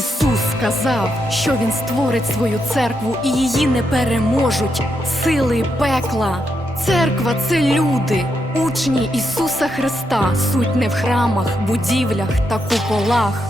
сказав, що він створить свою церкву і її не переможуть сили пекла. Церква це люди, учні Ісуса Христа, суть не в храмах, будівлях та куполах.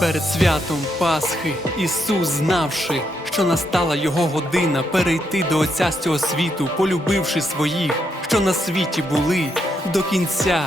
Перед святом Пасхи Ісус, знавши, що настала його година перейти до Отця з цього світу, полюбивши своїх, що на світі були до кінця,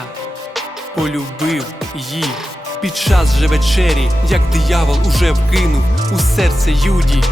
полюбив їх. Під час же вечері, як диявол уже вкинув у серце Юді,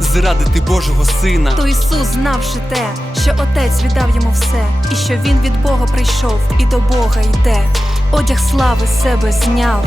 зрадити Божого сина. То Ісус, знавши те, що Отець віддав йому все, і що Він від Бога прийшов і до Бога йде, одяг слави себе зняв,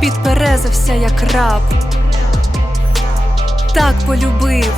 підперезався, як раб, так полюбив,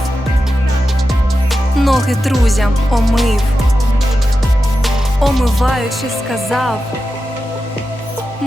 ноги друзям омив, омиваючи, сказав,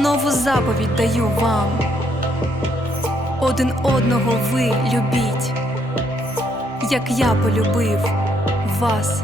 нову заповідь даю вам. Один одного ви любіть як я полюбив вас.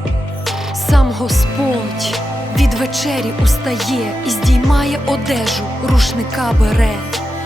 Сам Господь від вечері устає і здіймає одежу, рушника бере,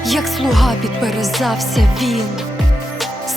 як слуга підперезався він.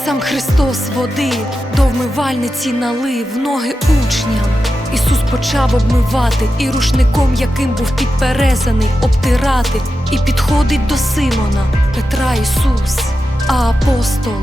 Сам Христос води до вмивальниці налив ноги учням. Ісус почав обмивати і рушником, яким був підперезаний, обтирати, і підходить до Симона, Петра Ісус, а апостол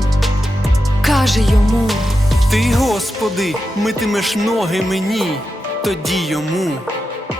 каже йому. Ти, Господи, митимеш ноги мені. Тоді йому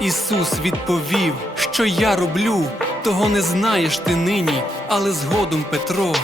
Ісус відповів, що я роблю, того не знаєш ти нині, але згодом, Петро,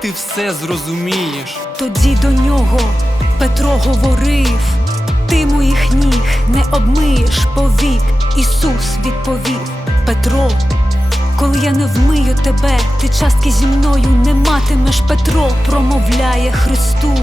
ти все зрозумієш. Тоді до нього Петро говорив: Ти моїх ніг не обмиєш повік. Ісус відповів: Петро, коли я не вмию тебе, ти частки зі мною не матимеш. Петро промовляє Христу,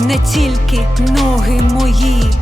не тільки ноги мої,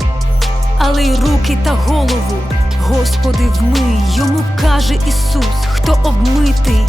але й руки та голову. Господи, вмий, йому каже Ісус, хто обмитий,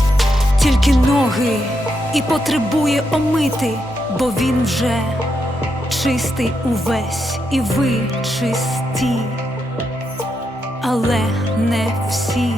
тільки ноги і потребує омити, бо він вже чистий увесь, і ви чисті, але не всі,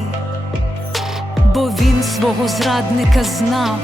бо він свого зрадника знав.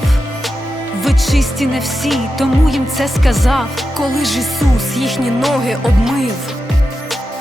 Ви чисті не всі, тому їм це сказав. Коли ж Ісус їхні ноги обмив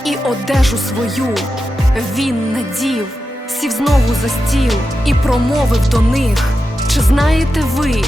і одежу свою він надів, сів знову за стіл і промовив до них: Чи знаєте ви,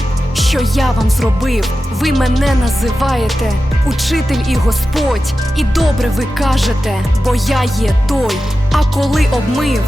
що я вам зробив? Ви мене називаєте учитель і Господь, і добре ви кажете, бо я є той. А коли обмив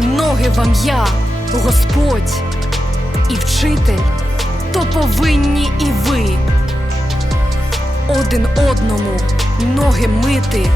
ноги вам я, Господь і вчитель, то повинні і ви один одному ноги мити.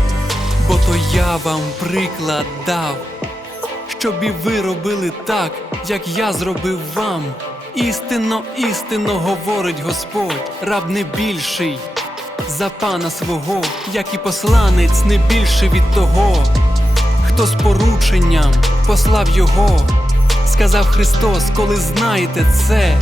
Бо то я вам приклад дав, щоб і ви робили так, як я зробив вам. Істинно, істинно говорить Господь, раб не більший за пана свого, як і посланець не більше від того, хто з порученням послав його. Сказав Христос, коли знаєте це,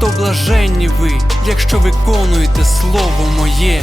то блаженні ви, якщо виконуєте слово моє.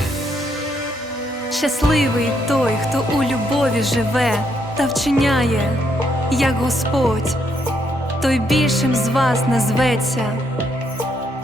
Щасливий той, хто у любові живе та вчиняє, як Господь, той більшим з вас назветься,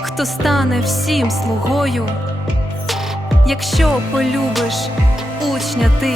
хто стане всім слугою. Якщо полюбиш учня ти,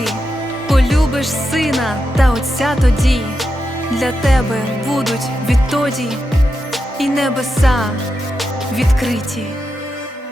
полюбиш сина та отця тоді, для тебе будуть відтоді і небеса відкриті.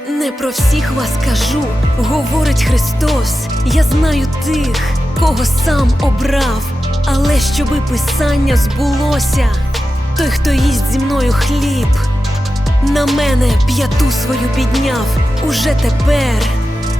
Не про всіх вас кажу, говорить Христос. Я знаю тих, кого сам обрав, але щоби писання збулося, той, хто їсть зі мною хліб, на мене п'яту свою підняв. Уже тепер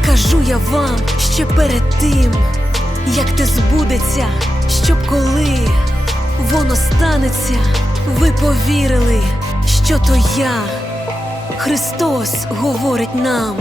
кажу я вам ще перед тим, як те збудеться, щоб коли воно станеться, ви повірили, що то я. Христос говорить нам,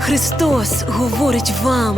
Христос говорить вам.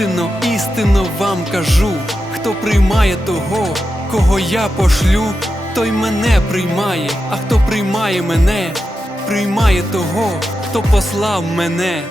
Істинно, істинно вам кажу, хто приймає того, кого я пошлю, той мене приймає, а хто приймає мене, приймає того, хто послав мене.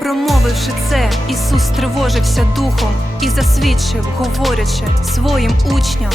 Промовивши це, Ісус тривожився духом і засвідчив, говорячи своїм учням.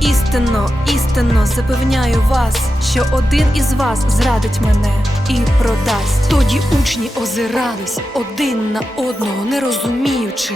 Істинно, істинно запевняю вас, що один із вас зрадить мене і продасть. Тоді учні озирались один на одного, не розуміючи,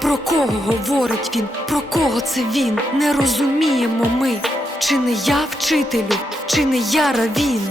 про кого говорить він, про кого це він, не розуміємо ми. Чи не я вчителю, чи не я равін?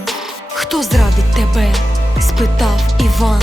Хто зрадить тебе? спитав Іван.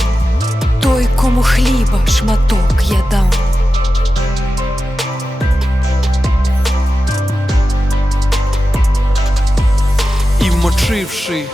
Той, кому хліба шматок я дам. І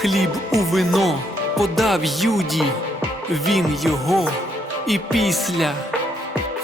хліб у вино, подав Юді, він його, і після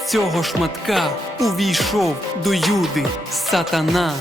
цього шматка увійшов до Юди сатана.